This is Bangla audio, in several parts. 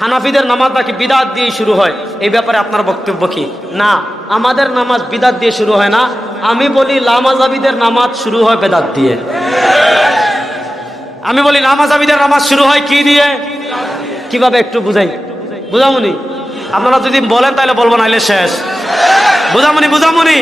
হানাফিদের নামাজ নাকি বিদাত দিয়ে শুরু হয়? এই ব্যাপারে আপনার বক্তব্য কি? না, আমাদের নামাজ বিদাত দিয়ে শুরু হয় না। আমি বলি, লামাজাবিদের নামাজ শুরু হয় বেদাত দিয়ে। আমি বলি, লামাজাবিদের নামাজ শুরু হয় কি দিয়ে? কীভাবে একটু বুঝাই? বুঝামুনি? আপনারা যদি বলেন, তাহলে বলব, নাইলে শেষ। বুঝামুনি বুঝামুনি?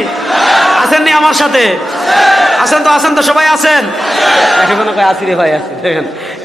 আসেননি আমার সাথে? আছেন তো আছেন তো, সবাই আছেন এখন আসি রে ভাই আসি দেখেন,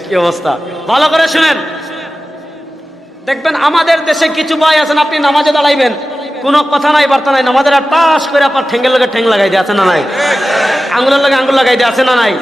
কি অবস্থা। ভালো করে শুনেন। দেখবেন আমাদের দেশে কিছু ভাই আছেন, আপনি নামাজে দাঁড়াইবেন। কোনো কথা নাই, বার্তা নাই। নামাজের আর টাস করে আপনার ঠেঙ্গের লগে ঠেং লাগাই দিয়ে আছে না নাই? আঙ্গুলের লগে আঙ্গুল লাগাই দিয়ে আছে না নাই?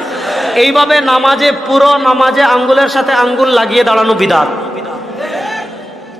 এইভাবে নামাজে, পুরো নামাজে আঙ্গুলের সাথে আঙ্গুল লাগিয়ে দাঁড়ানো বিদাত।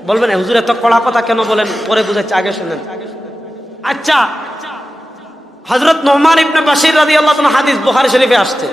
বলবেন হুজুর, এত কড়া কথা কেন বলেন? পরে বুঝাচ্ছি, আগে শুনেন। আচ্ছা হজরত নোমান ইবনে বাসির রাজি আল্লাহ হাদিস বুখারি শরীফে আসছে।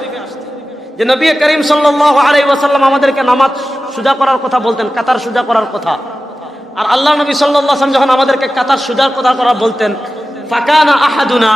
যে নবী করিম সাল্লাল্লাহু আলাইহি ওয়াসাল্লাম আমাদেরকে নামাজ সুজা করার কথা বলতেন, কাতার সুজা করার কথা। আর আল্লাহ নবী আলাইহি যখন আমাদেরকে কাতার সুজার কথা করা বলতেন, ফাকানা আহাদুনা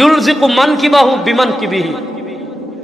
ইউলজিকু মানকিবাহু বিমানকিবিহি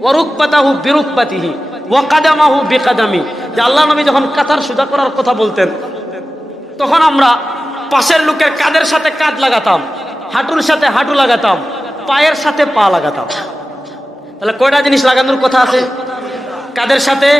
ওয়া রুকবাতাহু বিরুকবাতিহি ওয়া কাদামাহু বিকাদামি। যে আল্লাহ নবী যখন কাতার সুজা করার কথা বলতেন, তখন আমরা পাশের লোকের কাদের সাথে কাঁধ লাগাতাম, হাঁটুর সাথে হাঁটু লাগাতাম, পায়ের সাথে পা লাগাতাম। তাহলে কয়টা জিনিস লাগানোর কথা আছে? কাদের সাথে?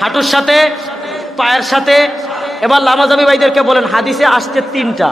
হাঁটুর সাথে? পায়ের সাথে? এবার লামাজাবি ভাইদেরকে বলেন, হাদিসে আসছে তিনটা।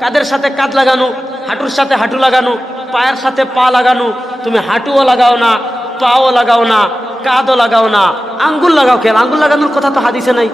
কাদের সাথে কাঁধ লাগানো? হাঁটুর সাথে হাঁটু লাগানো। পায়ের সাথে পা লাগানো। তুমি হাঁটুও লাগাও না, পাও লাগাও না, কাঁধও লাগাও না। আঙ্গুল লাগাও কেন? আঙ্গুল লাগানোর কথা তো হাদিসে নাই।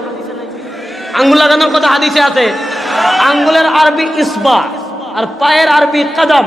আঙ্গুল লাগানোর কথা হাদিসে আছে। আঙ্গুলের আরবি ইসবা আর পায়ের আরবি কাদাম।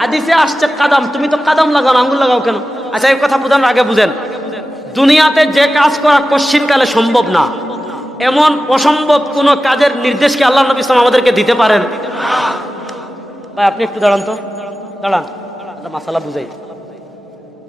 হাদিসে আসছে কাদাম। তুমি তো কাদাম লাগাও আঙ্গুল লাগাও কেন? আচ্ছা এই কথা বুঝানোর আগে বুঝেন। দুনিয়াতে যে কাজ করা কশ্চিনকালে সম্ভব না। এমন অসম্ভব কোন কাজের নির্দেশ কি আল্লাহ নবী ইসলাম আমাদেরকে দিতে পারেন? ভাই, আপনি একটু দাঁড়ান তো। দাঁড়ান। মাসালা বুঝাই।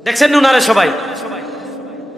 দেখছেন উনারে সবাই?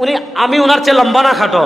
উনি, আমি উনার চেয়ে লম্বা না, খাটো।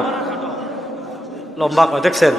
লম্বা কয়, দেখছেন?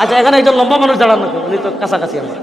আচ্ছা এখানে একজন লম্বা মানুষ দাঁড়ান না উনি তো কাছাকাছি আমার।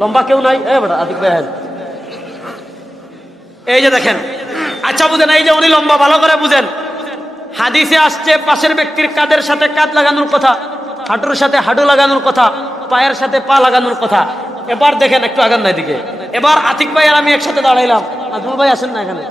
লম্বা কেউ নাই? এ এই যে দেখেন আচ্ছা বুঝেন, এই যে উনি লম্বা, ভালো করে বুঝেন। হাদিসে আসছে, পাশের ব্যক্তির কাদের সাথে কাঁধ লাগানোর কথা, হাঁটুর সাথে হাঁটু লাগানোর কথা, পায়ের সাথে পা লাগানোর কথা। এবার দেখেন, একটু আগান না দিকে। এবার আতিক ভাই আর আমি একসাথে দাঁড়াইলাম। আজমল ভাই আসেন না এখানে?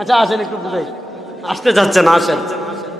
আচ্ছা আসেন, একটু বুঝাই। আসতে যাচ্ছে না আসেন।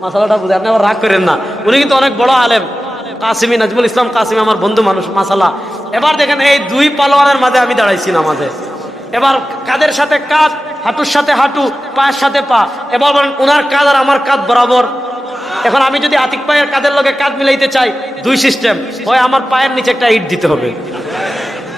মাসালাটা বুঝে, আপনি আবার রাগ করেন না। উনি কিন্তু অনেক বড় আলেম। কাসিমি, নাজমুল ইসলাম কাসিমি আমার বন্ধু মানুষ, মাসালা। এবার দেখেন, এই দুই পালোয়ানের মাঝে আমি দাঁড়াইছি না মাঝে এবার কাদের সাথে কাঁধ হাঁটুর সাথে হাঁটু, পায়ের সাথে পা। এবার বলেন ওনার কাঁধ আর আমার কাঁধ বরাবর। এখন আমি যদি আতিক পায়ের কাঁধের লগে কাঁধ মিলাইতে চাই, দুই সিস্টেম হয় আমার পায়ের নিচে একটা ইট দিতে হবে।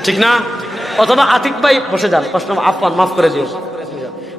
ঠিক না? অথবা আতিক ভাই, বসে যান। প্রশ্ন আপান মাফ করে দিও।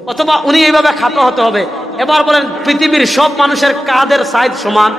অথবা উনি এইভাবে খাটো হতে হবে। এবার বলেন, পৃথিবীর সব মানুষের কাদের সাইজ সমান।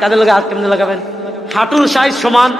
কাদের লগে হাত কেমনে লাগাবেন? হাঁটুর সাইজ সমান।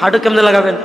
হাঁটু কেমনে লাগাবেন?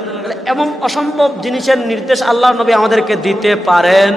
এমন অসম্ভব জিনিসের নির্দেশ আল্লাহ নবী আমাদেরকে দিতে পারেন।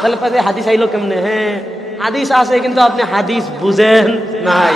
তাহলে হাদিস আইলো কেমনে? হ্যাঁ হাদিস আছে কিন্তু আপনি হাদিস বুঝেন নাই।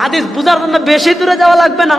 হাদিস বুঝার জন্য বেশি দূরে যাওয়া লাগবে না।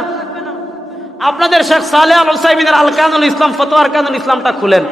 আপনাদের শেখ সালে আল হুসাইমিনের আল কানুল ইসলাম, ফতোয়ার কানুল ইসলামটা খুলেন।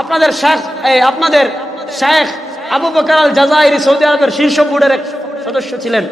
আপনাদের শেখ, এই আপনাদের Sheikh Abu Bakr al Jazairi Saudi আরবের শীর্ষ বোর্ডের এক সদস্য ছিলেন।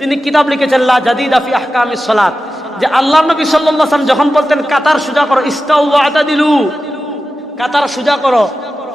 তিনি কিতাব লিখেছেন, লা জাদিদ আফি আহকামি সালাত। যে আল্লাহ নবী ওয়াসাল্লাম যখন বলতেন, কাতার সুজা করো, ইস্তাউ ওয়া আতাদিলু কাতার সুজা করো।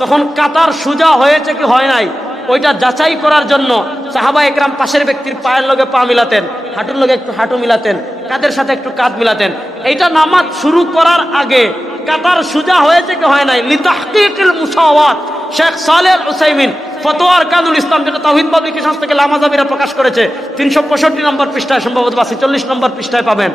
তখন কাতার সুজা হয়েছে কি হয় নাই? ওইটা যাচাই করার জন্য সাহাবা একরাম পাশের ব্যক্তির পায়ের লগে পা মিলাতেন, হাঁটুর লগে একটু হাঁটু মিলাতেন কাদের সাথে একটু কাঁধ মিলাতেন। এইটা নামাজ শুরু করার আগে কাতার সুজা হয়েছে কি হয় নাই? লিতাহকিকুল মুসাওয়াত। শেখ সালেহ উসাইমিন ফতোয়ার কানুল ইসলাম যেটা তাহিদ পাবলিকেশন থেকে লামাজাবিরা প্রকাশ করেছে, তিনশো পঁয়ষট্টি নম্বর পৃষ্ঠায়, সম্ভবত বা ছেচল্লিশ নম্বর পৃষ্ঠায় পাবেন।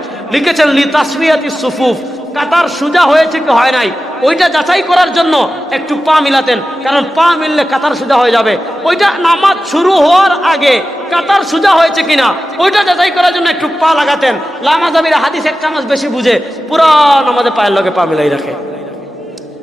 লিখেছেন, লি তাসমিয়াতি সুফুফ। কাতার সুজা হয়েছে কি হয় নাই? ওইটা যাচাই করার জন্য একটু পা মিলাতেন, কারণ পা মিললে কাতার সুজা হয়ে যাবে। ওইটা নামাজ শুরু হওয়ার আগে কাতার সুজা হয়েছে কিনা, ওইটা যাচাই করার জন্য একটু পা লাগাতেন। লামাজাবিরা হাদিস এক চামচ বেশি বুঝে, পুরা নামাজে পায়ের লগে পা মিলাই রাখে।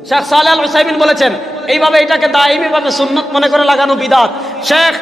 শেখ সালে আল হুসাইমিন বলেছেন এইভাবে এটাকে দায়ী ভাবে সুন্নত মনে করে লাগানো বিদাত। শেখ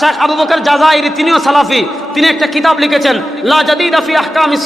শেখ আবু বকর জাজাইরি, তিনিও সালাফি। তিনি একটা কিতাব লিখেছেন, লা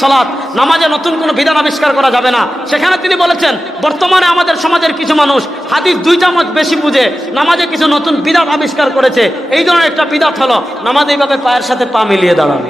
সালাত। নামাজে নতুন কোনো বিধান আবিষ্কার করা যাবে না। সেখানে তিনি বলেছেন, বর্তমানে আমাদের সমাজের কিছু মানুষ হাদিস দুই চামচ বেশি বুঝে, নামাজে কিছু নতুন বিধান আবিষ্কার করেছে। এই ধরনের একটা বিদাত হলো, নামাজ এইভাবে পায়ের সাথে পা মিলিয়ে দাঁড়ানো।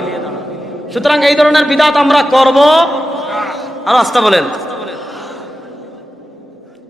সুতরাং এই ধরনের বিদাত আমরা করব। আরও আস্তে বলেন।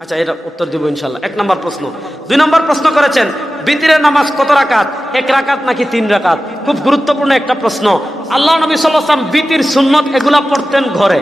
আচ্ছা এটা উত্তর দিব ইনশাল্লাহ এক নম্বর প্রশ্ন। দুই নম্বর প্রশ্ন করেছেন, বিতিরের নামাজ কত রাকাত? এক রাকাত নাকি তিন রাকাত? খুব গুরুত্বপূর্ণ একটা প্রশ্ন। আল্লাহ নবী সাল্লাম বিতির সুন্নত এগুলা পড়তেন ঘরে।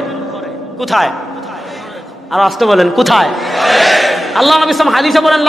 কোথায়? আর আসতে বলেন, কোথায়? আল্লাহ নবী সাল্লাম হাদিসে বলেন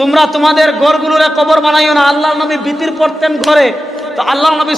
তোমরা তোমাদের ঘরগুলোরে কবর বানাইও না। আল্লাহ নবী বিতির পড়তেন ঘরে। তো আল্লাহ নবী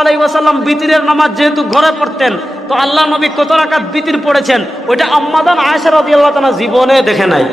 আলাইহি ওয়াসাল্লাম বিতিরের নামাজ যেহেতু ঘরে পড়তেন তো আল্লাহ নবী কত রাকাত বিতির পড়েছেন? ওইটা আম্মাদান আয়েশা রাদিয়াল্লাহু তাআলা জীবনে দেখে নাই।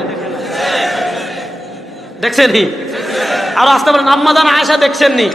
দেখছেন নি? আর আসতে পারেন আম্মাদান আয়েশা দেখছেন নি?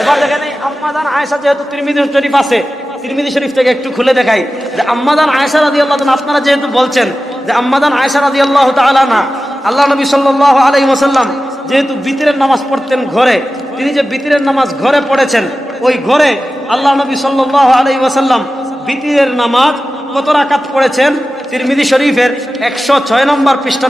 এবার দেখেন আম্মাদান আয়েশা যেহেতু তিরমিজি শরীফ আছে, তিরমিজি শরীফ থেকে একটু খুলে দেখাই যে আম্মাদান আয়েশা রাদিয়াল্লাহু তাআলা, আপনারা যেহেতু বলছেন যে আম্মাদান আয়েশা রাদিয়াল্লাহু তাআলা না, আল্লাহ নবী সাল্লাল্লাহু আলাইহি ওয়াসাল্লাম যেহেতু বিতিরের নামাজ পড়তেন ঘরে, তিনি যে বিতিরের নামাজ ঘরে পড়েছেন, ওই ঘরে আল্লাহ নবী সাল্লাল্লাহু আলাইহি ওয়াসাল্লাম বিতিরের নামাজ কত রাকাত পড়েছেন তিরমিজি শরীফের একশো ছয় নম্বর পৃষ্ঠা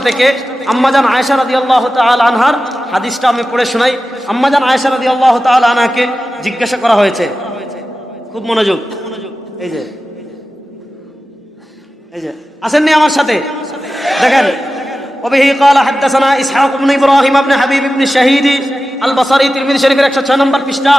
থেকে আম্মাজান আয়েশা রাদি আল্লাহ তাল আনহার হাদিসটা আমি পড়ে শোনাই আম্মাজান আয়েশা রাদি আল্লাহ তাল আনহাকে জিজ্ঞাসা করা হয়েছে খুব মনোযোগ এই যে এই যে আসেননি আমার সাথে দেখেন وبه قال حدثنا اسحاق بن ابراهيم بن حبيب بن الشهيد البصري ترمذي شريف 106 نمبر পৃষ্ঠা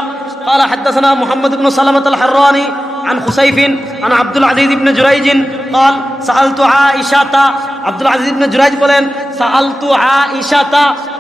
قال حدثنا محمد بن سلمة الحراني عن خسيف عن عبد العزيز بن جريج قال سألت عائشة عبد العزيز بن جريج বলেন سألت عائشة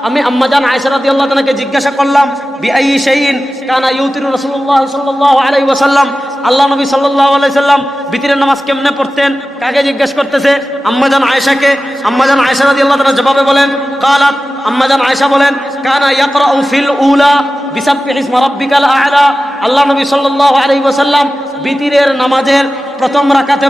আমি আম্মাজান আয়েশা রাদিয়াল্লাহু তাআলাকে জিজ্ঞাসা করলাম বিআই শাইইন কানা ইউতিরু রাসূলুল্লাহ সাল্লাল্লাহু আলাইহি ওয়াসাল্লাম আল্লাহ নবী সাল্লাল্লাহু আলাইহি সাল্লাম বিতিরের নামাজ কেমনে পড়তেন কাকে জিজ্ঞেস করতেছে আম্মাজান আয়েশাকে আম্মাজান আয়েশা রাদিয়াল্লাহু তাআলা জবাবে বলেন قالت আম্মাজান আয়েশা বলেন কানা ইয়াকরাউ ফিল উলা বিসাব্বিহি ইসমা রাব্বিকাল আ'লা আল্লাহ নবী সাল্লাল্লাহু আলাইহি ওয়াসাল্লাম বিতিরের নামাজের প্রথম রাকাতে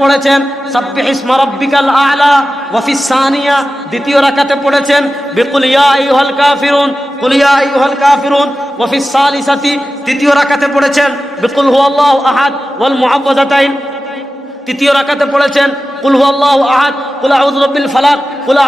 পড়েছেন, সাব্বিহ আ'লা সানিয়া, দ্বিতীয় রাকাতে পড়েছেন, বিকুল ইয়া তৃতীয় রাকাতে পড়েছেন, বিকুল হুয়াল্লাহু আহাদ, ওয়াল মুআওয়াযাতাইন তৃতীয় রাকাতে পড়েছেন, কুল আহাদ, কুল ফালাক, কুল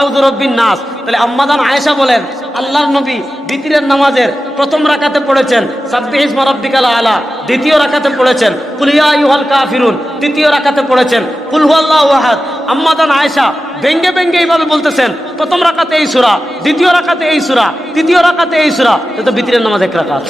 নাস। তাহলে আম্মাদান আয়েশা বলেন, আল্লাহর নবী বিতিরের নামাজের প্রথম রাকাতে পড়েছেন, সাব্বিহ ইসমা রাব্বিকাল আলা, দ্বিতীয় রাকাতে পড়েছেন, কুল ইয়া আইয়ুহাল কাফিরুন, তৃতীয় রাকাতে পড়েছেন, কুল হুয়াল্লাহু আহাদ। আম্মাদান আয়েশা ব্যঙ্গে ব্যঙ্গে এইভাবে বলতেছেন, প্রথম রাকাতে এই সুরা, দ্বিতীয় রাকাতে এই সুরা, তৃতীয় রাকাতে এই সুরা এটা বিতিরের নামাজ এক রাকাত।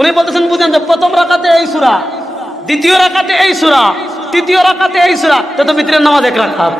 উনি বলতেছেন, বুঝেন যে প্রথম রাকাতে এই সুরা, দ্বিতীয় রাখাতে এই সুরা, তৃতীয় রাকাতে এই সুরা তো বিতিরের নামাজ এক রাকাত।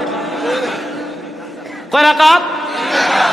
কয় রাকাত?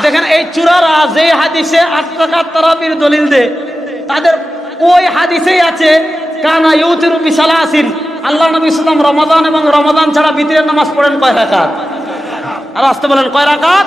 দেখেন, এই চূড়ারা যে হাদিসে আট দলিল দে তাদের ওই হাদিসেই আছে, কানা ইউতির বিসালাসিন আল্লাহ নবী ইসলাম রমাদান এবং রমাদান ছাড়া বিতিরের নামাজ পড়েন কয় রাকাত? আর আসতে বলেন, কয় রাকাত?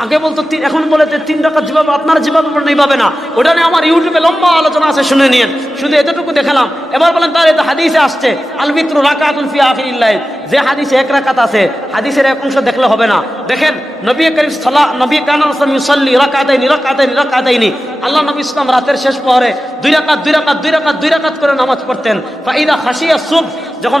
আগে বলতো এখন বলে যে তিন রাকাত যেভাবে আপনার যেভাবে এইভাবে না। ওটা নিয়ে আমার ইউটিউবে লম্বা আলোচনা আছে, শুনে নিন শুধু এতটুকু দেখালাম। এবার বলেন তার এটা হাদিসে আসছে আল বিত্রু রাকাতুন ফি আখিরিল্লাহ যে হাদিসে এক রাকাত আছে, হাদিসের এক অংশ দেখলে হবে না। দেখেন, নবী করিম সাল্লাহ নবী কানা ইউসাল্লি রাকাতাইনি রাকাতাইনি রাকাতাইনি। আল্লাহ নবী ইসলাম রাতের শেষ পরে দুই রাকাত দুই রাকাত দুই রাকাত দুই রাকাত করে নামাজ পড়তেন। ফাইদা খাসিয়া সুব যখন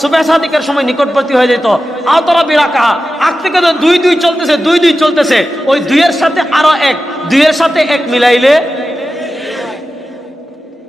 সুবে সাদিকের সময় নিকটবর্তী হয়ে যেত, আওতারা বিরাকা আগ থেকে তো দুই দুই চলতেছে, দুই দুই চলতেছে, ওই দুইয়ের সাথে আরও এক, দুইয়ের সাথে এক মিলাইলে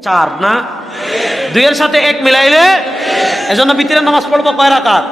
চার না? দুইয়ের সাথে এক মিলাইলে এজন্য ভিতরে নামাজ পড়ব কয় রাকাত?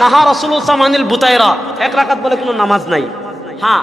নাহা রসুল সামানিল বুতাইরা। এক রাকাত বলে কোনো নামাজ নাই। হ্যাঁ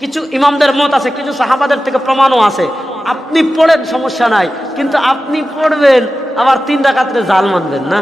কিছু ইমামদের মত আছে, কিছু সাহাবাদের থেকে প্রমাণও আছে। আপনি পড়েন, সমস্যা নাই। কিন্তু আপনি পড়বেন আবার তিন রাকাতে জাল মানবেন না?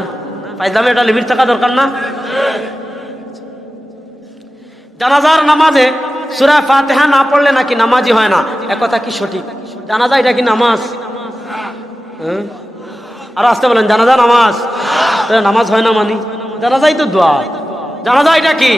পাইজামে এটা লিমিট থাকা দরকার না? জানাজার নামাজে সুরা ফাতেহা না পড়লে নাকি নামাজই হয় না? একথা কি সঠিক? জানাজা এটা কি নামাজ? হ্যাঁ? আরও আসতে বলেন, জানাজা নামাজ? নামাজ হয় না মানি? জানাজাই তো দোয়া। জানাজা এটা কি?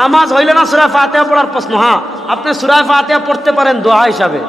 নামাজ হইলে না সুরা ফাতেহা পড়ার প্রশ্ন হ্যাঁ। আপনি সুরা ফাতেহা পড়তে পারেন দোয়া হিসাবে।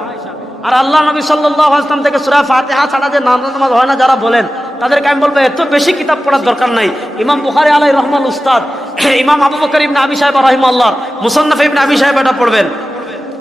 আর আল্লাহ নবী ওয়াসাল্লাম থেকে সূরা ফাতিহা ছাড়া যে নামাজ নামাজ হয় না, যারা বলেন, তাদেরকে আমি বলব, এত বেশি কিতাব পড়ার দরকার নাই। ইমাম বুখারী আলাইহি রহমান উস্তাদ, ইমাম আবু বকর ইবনে আবি সাহেব রাহিমাহুল্লাহ, মুসান্নাফ ইবনে আবি সাহেব এটা পড়বেন।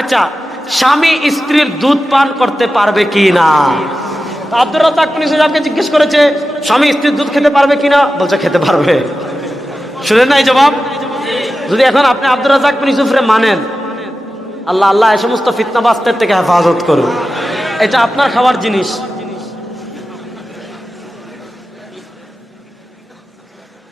আচ্ছা স্বামী স্ত্রীর দুধ পান করতে পারবে কি না? আব্দুর পুলিশ সাহেবকে জিজ্ঞেস করেছে, স্বামী স্ত্রীর দুধ খেতে পারবে কিনা বলছে, খেতে পারবে। শুনেন নাই জবাব? যদি এখন আপনি আব্দুর বিন ইউসুফরে মানেন আল্লাহ আল্লাহ এ সমস্ত ফিতনাবাজদের থেকে হেফাজত করুন। এটা আপনার খাওয়ার জিনিস।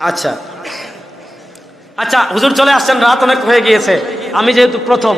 আচ্ছা। আচ্ছা হুজুর চলে আসছেন, রাত অনেক হয়ে গিয়েছে। আমি যেহেতু প্রথম,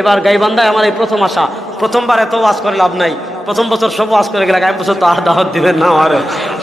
এবার গাইবান্ধায় আমার এই প্রথম আসা। প্রথমবার এত বাস করে লাভ নাই। প্রথম বছর সব ওয়াজ করে গেলে এক বছর তো আর দাওয়াত দিবেন না আমার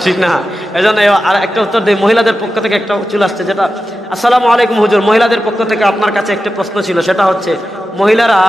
ঠিক না? এই জন্য আর একটা উত্তর দিই। মহিলাদের পক্ষ থেকে একটা চুল আসছে যেটা, আসসালামু আলাইকুম হুজুর। মহিলাদের পক্ষ থেকে আপনার কাছে একটা প্রশ্ন ছিল, সেটা হচ্ছে, মহিলারা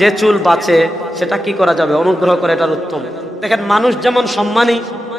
যে চুল বাঁচে সেটা কি করা যাবে? অনুগ্রহ করে এটার উত্তম দেখেন, মানুষ যেমন সম্মানী,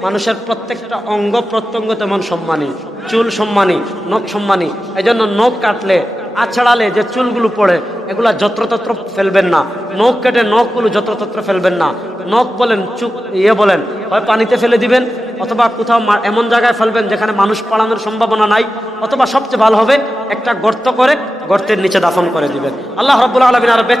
মানুষের প্রত্যেকটা অঙ্গ প্রত্যঙ্গ তেমন সম্মানী। চুল সম্মানী, নখ সম্মানী। এই জন্য নখ কাটলে আছড়ালে যে চুলগুলো পড়ে, এগুলা যত্রতত্র ফেলবেন না। নখ কেটে নখগুলো যত্রতত্র ফেলবেন না। নখ বলেন চুপ ইয়ে বলেন, হয় পানিতে ফেলে দিবেন অথবা কোথাও এমন জায়গায় ফেলবেন যেখানে মানুষ পালানোর সম্ভাবনা নাই, অথবা সবচেয়ে ভালো হবে, একটা গর্ত করে গর্তের নিচে দাফন করে দিবেন। আল্লাহ রব্বুল আলমিন আরও বেশ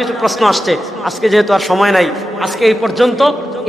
কিছু প্রশ্ন আসছে। আজকে যেহেতু আর সময় নাই, আজকে এই পর্যন্ত,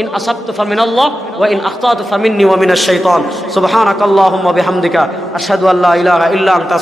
ইন আসাবতু ফামিন আল্লাহ ওয়া ইন আখতাতু ফামিন্নি ওয়া মিনাশ শাইতান। সুবহানাকাল্লাহুম্মা বিহামদিকা, আশহাদু ইল্লা আনতা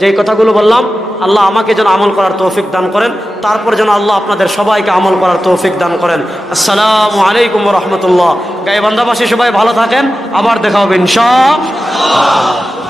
যেই কথাগুলো বললাম আল্লাহ আমাকে যেন আমল করার তৌফিক দান করেন। তারপর যেন আল্লাহ আপনাদের সবাইকে আমল করার তৌফিক দান করেন। আসসালামু আলাইকুম রহমতুল্লাহ। গাই গাইবান্ধাবাসী সবাই ভালো থাকেন। আবার দেখা হবে ইনশাআল্লাহ।